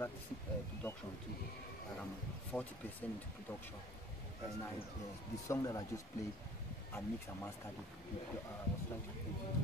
practicing uh, production too. Like I'm 40% into production. And I, uh, the song that I just played, I mix and mastered it. Uh, I was trying to play it.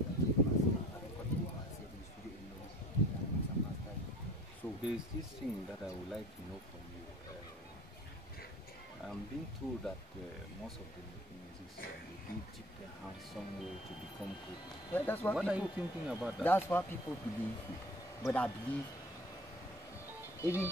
I recorded it myself in the studio alone. I mix and mastered it. So There's this thing that I would like to know from you. Uh, I'm being told that uh, most of the musicians they do dip their hands somewhere to become good. yeah, that's what, What are you people, thinking about that? that's what people believe. But I believe even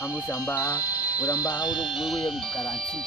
Ambusamba, Uramba, we guarantee.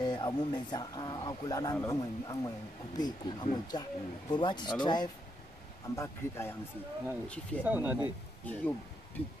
Eh, amu meza akula na angwe angwe kupe angwe ja. But what is Hello? strive amba great I am say. Yeah. Chifie. Sawa na de. Yo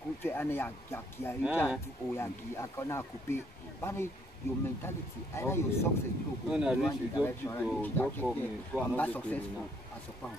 kupe ane ya ya ya Yeah. ya o ya gi akona kupe. Bani your mentality, either your Okay. success, you When go I one reach, you direction don't- and you reach don't that call thing. me, go I'm and that not take successful me as a pound.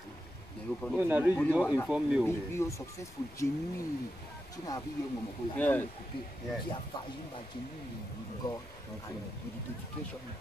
The Yoruba When I need to reach, know you don't only inform one me, that- oh. Be be successful genuinely. China be young mama ko Yeah. like kupe. Ji afa yimba genuinely with God and with the dedication and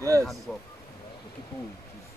Yes. hard work. The people will just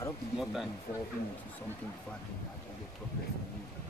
I don't believe No in time. involving into something before I can actually get progress in music.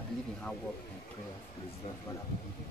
I believe in hard work and prayers. That's what I believe in.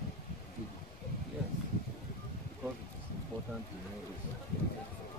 Really. Yes. Because it is important to know this.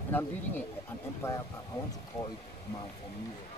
And I'm building a, an empire. I, I want to call it Man for Music.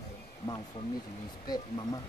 Like, Man for Music. Respect Mama.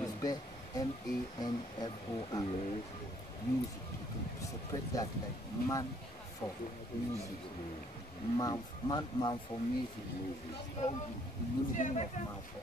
Respect M A N F O R. Music. You can separate that like man for music. Man, man, man for music. All the, the meaning of man for.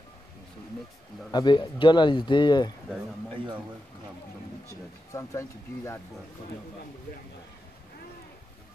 So it makes a lot I of be sense. journalist there. Yeah. There's a man You are welcome from the church. So I'm trying to build that for, for them.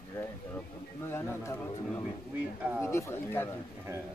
Did I interrupt you? No, you're not interrupting no, me. we- We, we did for interview.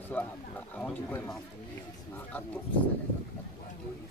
So I, I want to go in my I, I told Selena, I told you,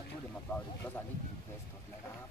I told them about it because I need to invest stuff. Like I have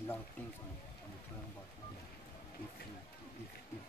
a lot of things on, on the drawing board. If you, if, if,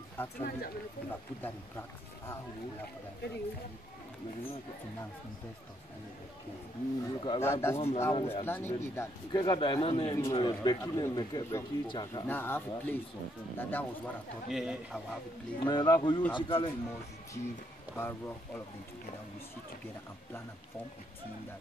if actually, if I put that in practice, how will I put that in practice? You know, finance, invest stuff. That, that's, I was planning it that. Keka da ina ne beki ne meke beki chaka. Now I have a place. That, that was what I thought. Yeah, yeah. I will have a place. Me la ko yu Have chikale. Timos, G, Barrow, all of them together. We sit together and plan and form a team that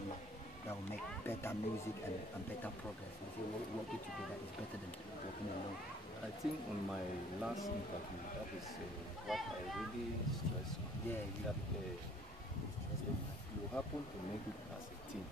you know that will make better music and, and better progress. And so wo- working together is better than working alone. I think on my last interview, that is uh, what I really stressed. on. Yeah, That uh, if you happen to make it as a team,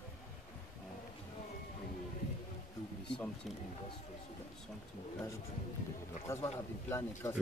uh, it will be something industrial, it will something That's, very that's what I've been planning because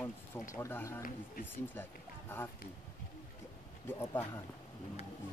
on from other hand it, it seems like I have the the, the upper hand in, in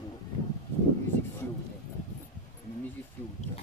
the music field. In the music field, uh,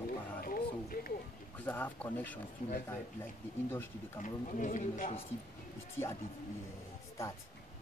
I'm like I have the upper hand. So because I have connections too, like I, like the industry, the Cameroon music industry is still is still at the uh, start.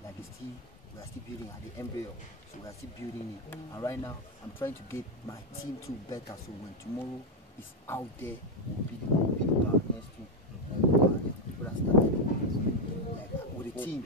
Like it's still we are still building at the embryo. So we are still building it. And right now I'm trying to get my team to better. So when tomorrow is out there, we'll be the, we'll be the pioneers too. Like, the people that started like, with a team.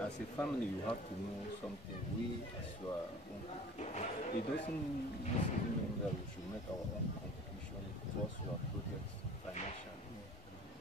As a family, you have to know something. We, as your own people, it doesn't necessarily mean that we should make our own contribution towards your projects financially.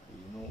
You know,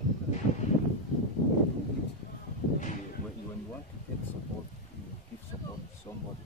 eh, when, you- when you want to get support, you give support to somebody.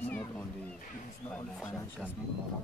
It's not only It's not only financial, financial, it can be it's moral.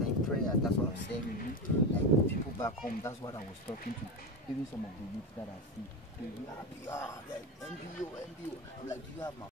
like prayer. That's what I'm saying. Like people back home, that's what I was talking to. Even some of the youth that I see, they be happy, ah, like NBO, NBO. I'm like, do you have my